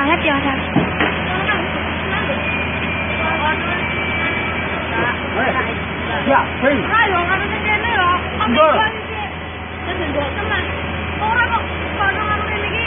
mà hết chưa sao 야, 헤이. 아, 영화를 했는데요. 한 번. 됐는데, 잠깐만. 뭐라고? 가능한 얘기?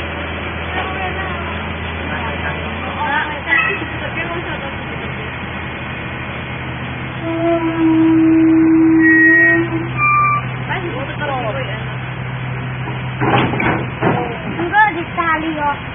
Thank you.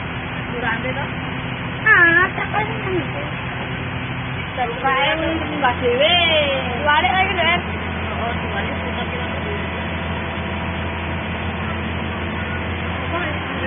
grande, ¿no? Ah, está con un amigo. Se lo trae un bachivé. Vale, hay que ver. ¿Cómo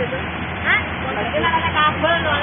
es? ¿Ah? ¿Por qué la van a acabar? ¿Por qué la van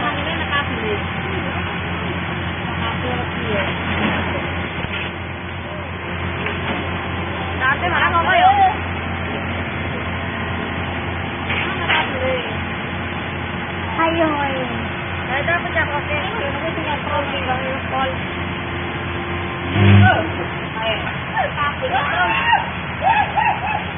Thank you.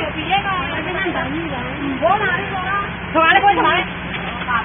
तुम्हारे को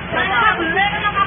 तुम्हारे